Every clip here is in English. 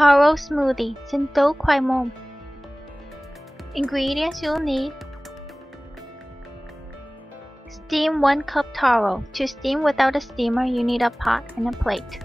Taro smoothie, Sinh To Khoai Mon. Ingredients you'll need Steam 1 cup taro. To steam without a steamer, you need a pot and a plate.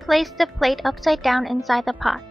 Place the plate upside down inside the pot.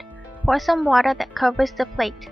Pour some water that covers the plate.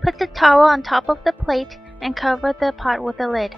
Put the taro on top of the plate and cover the pot with a lid.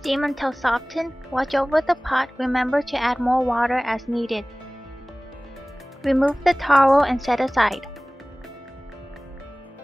Steam until softened. Watch over the pot. Remember to add more water as needed. Remove the taro and set aside.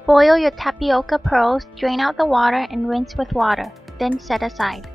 Boil your tapioca pearls, drain out the water and rinse with water, then set aside.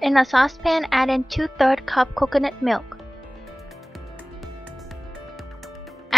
In a saucepan, add in 2 3rd cup coconut milk.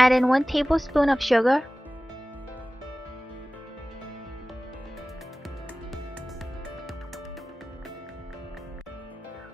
Add in 1 tablespoon of sugar.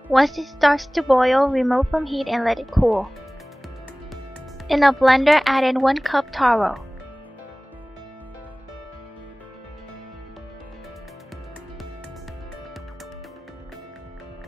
Once it starts to boil, remove from heat and let it cool. In a blender, add in 1 cup taro.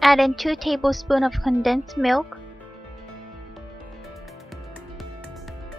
Add in 2 tablespoons of condensed milk.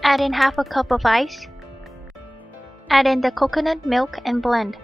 Add in half a cup of ice. Add in the coconut milk and blend.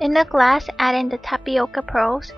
In a glass, add in the tapioca pearls.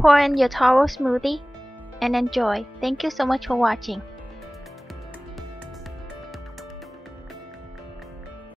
Pour in your taro smoothie and enjoy. Thank you so much for watching.